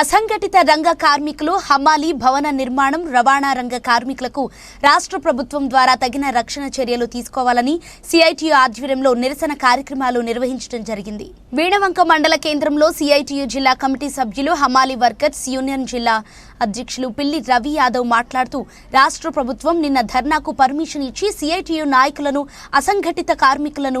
అసంఘటిత రంగ కార్మికులు హమాలి భవన నిర్మాణం రవాణా రంగ కార్మికులకు రాష్ట్ర ప్రభుత్వం ద్వారా తగిన రక్షణ చర్యలు తీసుకోవాలని సిఐటియు ఆధ్వర్యంలో నిరసన కార్యక్రమాలు నిర్వహించడం జరిగింది. వీణవంక మండల కేంద్రంలో సిఐటియు జిల్లా కమిటీ సభ్యులు హమాలి వర్కర్స్ యూనియన్ జిల్లా అధ్యక్షులు పిల్లి రవి యాదవ్ మాట్లాడుతూ రాష్ట్ర ప్రభుత్వం నిన్న ధర్నాకు పర్మిషన్ ఇచ్చి సిఐటియు నాయకులను అసంఘటిత కార్మికులను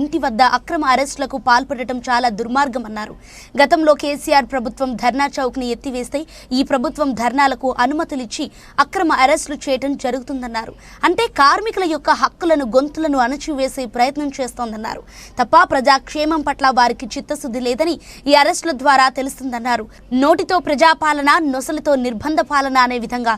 ఇంటి వద్ద అక్రమ అరెస్టులకు పాల్పడటం చాలా దుర్మార్గమన్నారు. గతంలో కేసీఆర్ ప్రభుత్వం ధర్నా చౌక్ని ఎత్తివేస్తే ఈ ప్రభుత్వం ధర్నాలకు అనుమతులిచ్చి అక్రమ అరెస్టులు చేయడం జరుగుతుందన్నారు. అంటే కార్మికుల యొక్క హక్కులను గొంతులను అణచివేసే ప్రయత్నం చేస్తోందన్నారు. తప్ప ప్రజాక్షేమం పట్ల వారికి చిత్తశుద్ధి లేదని ఈ అరెస్టుల ద్వారా తెలుస్తుందన్నారు. నోటితో ప్రజాపాలన నొసలతో నిర్బంధ పాలన అనే విధంగా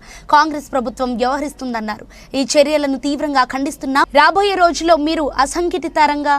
కాంగ్రెస్ ప్రభుత్వం వ్యవహరిస్తుందన్నారు. ఈ చర్యలను తీవ్రంగా ఖండిస్తున్నా రాబోయే రోజుల్లో మీరు అసంఘటిత రంగా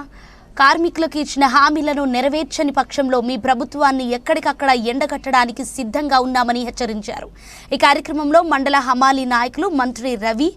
కార్మికులకు ఇచ్చిన హామీలను నెరవేర్చని పక్షంలో మీ ప్రభుత్వాన్ని ఎక్కడికక్కడ ఎండగట్టడానికి సిద్ధంగా ఉన్నామని హెచ్చరించారు. ఈ కార్యక్రమంలో మండల హమాలి నాయకులు మంత్రి రవి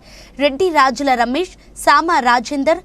రెడ్డి రాజుల రమేష్ సామ రాజేందర్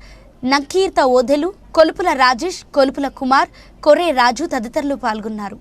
నకీర్త ఓదెలు కొలుపుల రాజేష్ కొలుపుల కుమార్ కొరే రాజు తదితరులు పాల్గొన్నారు.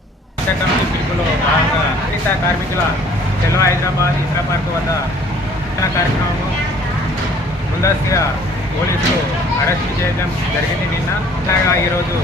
కార్మికుల హైదరాబాద్ పార్క్ వద్ద కార్యక్రమం ముందస్తుగా పోలీసులు అరెస్ట్ చేయడం జరిగింది నిన్న. ఇట్లాగా ఈరోజు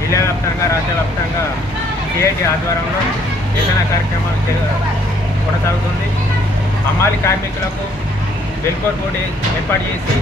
జిల్లా వ్యాప్తంగా రాష్ట్ర వ్యాప్తంగా సిఐటి ఆధ్వర్యంలో నిరసన కార్యక్రమం కొనసాగుతుంది. అమ్మాలి కార్మికులకు వెల్కోర్ బోర్డు ఏర్పాటు చేసి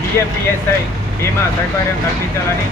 పిఎఫ్పిఎస్ఐ బీమా సౌకర్యం కల్పించాలని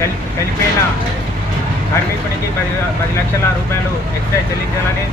కలిపిన చనిపోయిన కార్మికునికి పది పది లక్షల రూపాయలు ఎక్స్ట్రా చెల్లించాలని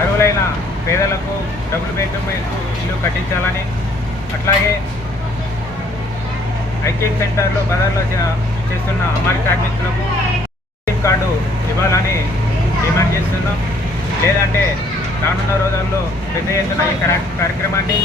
అర్హులైన పేదలకు డబుల్ బెడ్రూమ్ ఇల్లు కట్టించాలని అట్లాగే ఐక్యం సెంటర్లో బజార్లో చేస్తున్న అమ్మాయి కార్మికులకు రేషన్ కార్డు ఇవ్వాలని డిమాండ్ చేస్తున్నాం. లేదంటే రానున్న రోజుల్లో పెద్ద ఎత్తున ఈ కార్యక్రమాన్ని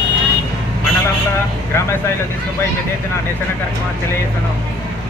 మండలంలో గ్రామ స్థాయిలో తీసుకుపోయి పెద్ద ఎత్తున నిరసన కార్యక్రమాన్ని తెలియజేస్తున్నాం.